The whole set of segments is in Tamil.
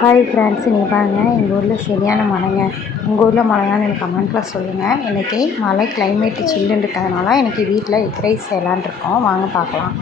ஹாய் ஃப்ரெண்ட்ஸ் நீங்கள் பாருங்கள் எங்கள் ஊரில் சரியான மழைங்க. உங்கள் ஊரில் மழையான்னு எனக்கு கமெண்ட்டில் சொல்லுங்கள் இன்றைக்கி மழை கிளைமேட்டு சில்லுன்னு இருக்கிறதுனால எனக்கு வீட்டில் எக் ரைஸ் இருக்கோம். வாங்க பார்க்கலாம்.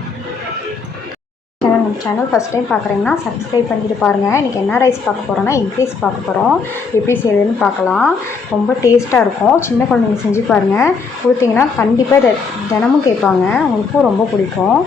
நம்ம சேனல் ஃபஸ்ட் டைம் பார்க்குறீங்கன்னா சப்ஸ்கிரைப் பண்ணிட்டு பாருங்கள் இன்றைக்கி என்ன ரைஸ் பார்க்க போகிறோன்னா எக் ரைஸ் பார்க்க போகிறோம் எப்படி செய்யுதுன்னு பார்க்கலாம். ரொம்ப டேஸ்ட்டாக இருக்கும். சின்ன குழந்தைங்க செஞ்சு பாருங்கள் கொடுத்தீங்கன்னா கண்டிப்பாக இதை தினமும் கேட்பாங்க. உங்களுக்கும் ரொம்ப பிடிக்கும்.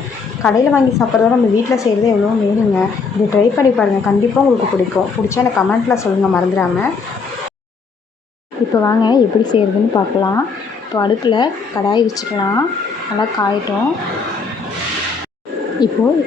கடையில் வாங்கி சாப்பிட்றதோட நம்ம வீட்டில் செய்கிறது எவ்வளோ மேலுங்க. இது ட்ரை பண்ணி பாருங்கள் கண்டிப்பாக உங்களுக்கு பிடிக்கும். பிடிச்சா எனக்கு கமெண்ட்டில் சொல்லுங்கள் மறந்துடாமல் இப்போ வாங்க. எப்படி செய்கிறதுன்னு பார்க்கலாம். இப்போ அடுப்பில் கடாய் வச்சுக்கலாம். நல்லா காயட்டும். இப்போது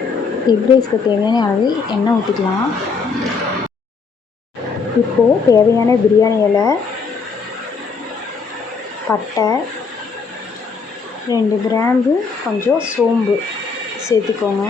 எக் ரைஸ்க்கு தேவையான அளவு எண்ணெய் ஊற்றிக்கலாம் இப்போது தேவையான பிரியாணி இலை பட்டை ரெண்டு கிராம்பு கொஞ்சம் சோம்பு சேர்த்துக்கோங்க.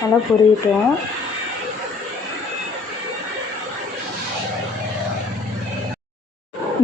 நல்லா பொரியட்டும்.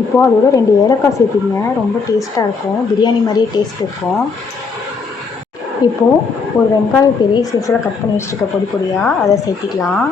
இப்போது அதோட ரெண்டு ஏலக்காய் சேர்த்துங்க ரொம்ப டேஸ்ட்டாக இருக்கும். பிரியாணி மாதிரியே டேஸ்ட் இருக்கும். இப்போது ஒரு வெங்காயம் பெரிய சைஸில் கட் பண்ணி வச்சுருக்க பொடி பொடியாக அதை சேர்த்திக்கலாம்.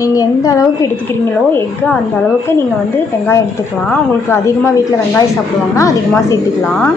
நீங்கள் எந்த அளவுக்கு எடுத்துக்கிறீங்களோ எக்கு அந்த அளவுக்கு நீங்கள் வந்து வெங்காயம் எடுத்துக்கலாம். உங்களுக்கு அதிகமாக வீட்டில் வெங்காயம் சாப்பிடுவாங்கன்னா அதிகமாக சேர்த்துக்கலாம்.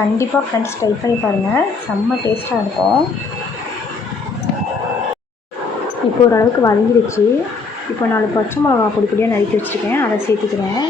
கண்டிப்பாக ஃப்ரெண்ட்ஸ் ட்ரை பண்ணி பாருங்கள் செம்ம டேஸ்ட்டாக இருக்கும். இப்போ ஓரளவுக்கு வதங்கிடுச்சு. இப்போ நாலு பச்சை மிளகா பொடி பொடியாக நறுக்கி வச்சுருக்கேன். அதை சேர்த்துக்கிறேன்.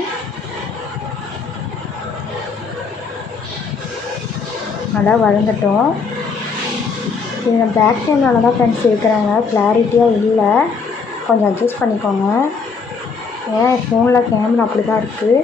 நல்லா வதங்கட்டும் இது நான் பேக் டைம்னால தான் ஃப்ரெண்ட்ஸ் இருக்கிறாங்க. கிளாரிட்டியாக இல்லை. கொஞ்சம் அட்ஜஸ்ட் பண்ணிக்கோங்க. ஏன் ஃபோனில் கேமரா அப்படி தான் இருக்குது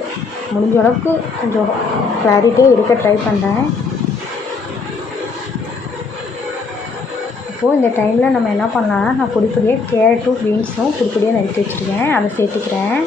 முடிஞ்ச அளவுக்கு கொஞ்சம் கிளாரிட்டியாக இருக்க ட்ரை பண்ணுறேன் இப்போது இந்த டைமில் நம்ம என்ன பண்ணலாம்னா நான் பொடி கேரட்டும் பீன்ஸும் பொடி நறுக்கி வச்சுருக்கேன். அதை சேர்த்துக்கிறேன்.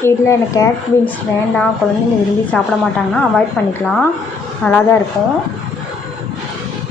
வீட்டில் எனக்கு கேரட் பீன்ஸ் வேண்டாம். குழந்தைங்க விரும்பி சாப்பிட மாட்டாங்கன்னா அவாய்ட் பண்ணிக்கலாம். நல்லா தான் இருக்கும்.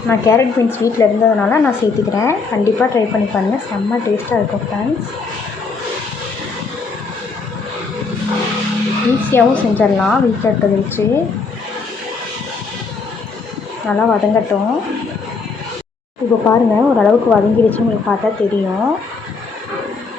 நான் கேரட் பீன்ஸ் வீட்டில் இருந்ததுனால நான் சேர்த்துக்கிறேன். கண்டிப்பாக ட்ரை பண்ணி பாருங்கள் செம்ம டேஸ்ட்டாக இருக்கும் ஃப்ரெண்ட்ஸ் ஈஸியாகவும் செஞ்சிடலாம் வீட்டில் இருக்கிறத வச்சு. நல்லா வதங்கட்டும். இப்போ பாருங்கள் ஓரளவுக்கு வதங்கிடுச்சு. உங்களுக்கு பார்த்தா தெரியும்.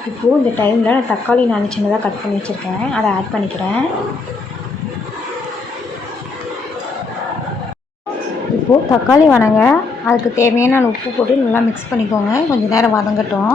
இப்போது இந்த டைமில் நான் தக்காளி நான் சின்னதாக கட் பண்ணி வச்சுருக்கேன். அதை ஆட் பண்ணிக்கிறேன். இப்போது தக்காளி வணங்க. அதுக்கு தேவையான உப்பு போட்டு நல்லா மிக்ஸ் பண்ணிக்கோங்க. கொஞ்சம் நேரம் வதங்கட்டும்.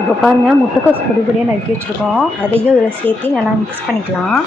இப்போ பாருங்கள் முட்டைக்கோஸ் பொடி பொடியாக நறுக்கி வச்சுருக்கோம். அதையும் இதில் சேர்த்து நல்லா மிக்ஸ் பண்ணிக்கலாம்.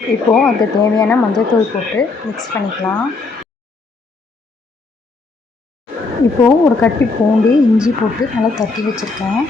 இப்போது அதுக்கு தேவையான மஞ்சள்தூள் போட்டு மிக்ஸ் பண்ணிக்கலாம். இப்போது ஒரு கட்டி பூண்டு இஞ்சி போட்டு நல்லா தட்டி வச்சுருக்கேன்.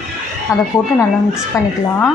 அதை போட்டு நல்லா மிக்ஸ் பண்ணிக்கலாம்.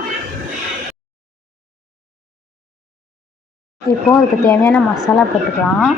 இப்போது அதுக்கு தேவையான மசாலா போட்டுக்கலாம்.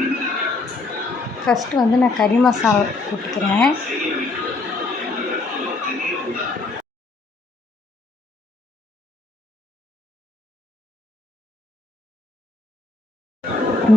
ஃபஸ்ட்டு வந்து நான் கறி மசாலா போட்டுக்கிறேன்.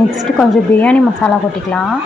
நெக்ஸ்ட்டு கொஞ்சம் பிரியாணி மசாலா கொட்டிக்கலாம்.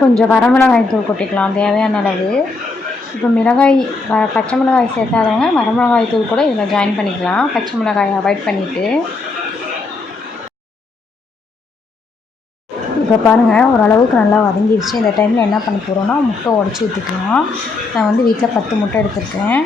கொஞ்சம் வரமிளகாய் தூள் கொட்டிக்கலாம் தேவையான அளவு. இப்போ மிளகாய் பச்சை மிளகாய் சேர்த்தாதவங்க வரமிளகாய் தூள் கூட இதில் ஜாயின் பண்ணிக்கலாம். பச்சை மிளகாய் அவாய்ட் பண்ணிவிட்டு இப்போ பாருங்கள் ஓரளவுக்கு நல்லா வதங்கிடுச்சு. இந்த டைமில் என்ன பண்ண போகிறோன்னா முட்டை உடச்சி ஊற்றிக்கலாம் நான் வந்து வீட்டில் பத்து முட்டை எடுத்திருக்கேன்.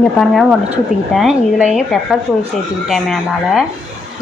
இங்கே பாருங்கள் உடச்சி ஊற்றிக்கிட்டேன் இதுலையே பெப்பர் தூள் சேர்த்துக்கிட்டேன் மேலால்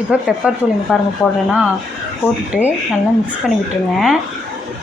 இப்போ பெப்பர் தூள் இங்கே பாருங்கள் போடுறேன்னா போட்டுட்டு நல்லா மிக்ஸ் பண்ணி விட்டுருங்க.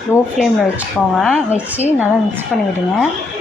லோ ஃப்ளேமில் வச்சுக்கோங்க. வச்சு நல்லா மிக்ஸ் பண்ணி விடுங்க.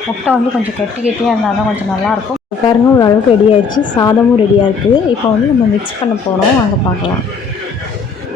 முட்டை வந்து கொஞ்சம் கெட்டி கெட்டியாக இருந்தால் தான் கொஞ்சம் நல்லாயிருக்கும். பாருங்கள் ஓரளவுக்கு ரெடி ஆகிடுச்சு சாதமும் ரெடியாக இருக்குது இப்போ வந்து நம்ம மிக்ஸ் பண்ண போகிறோம் அங்கே பார்க்கலாம்.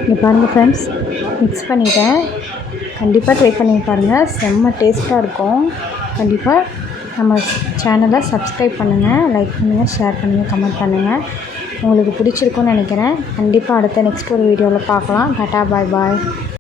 இங்கே பாருங்கள் ஃப்ரெண்ட்ஸ் மிக்ஸ் பண்ணிவிட்டேன் கண்டிப்பாக ட்ரை பண்ணி பாருங்கள் செம்ம டேஸ்ட்டாக இருக்கும். கண்டிப்பாக நம்ம சேனலை சப்ஸ்கிரைப் பண்ணுங்கள் லைக் பண்ணுங்கள் ஷேர் பண்ணுங்கள் கமெண்ட் பண்ணுங்கள் உங்களுக்கு பிடிச்சிருக்குன்னு நினைக்கிறேன். கண்டிப்பாக அடுத்த நெக்ஸ்ட் ஒரு வீடியோவில் பார்க்கலாம். டாட்டா பாய் பாய்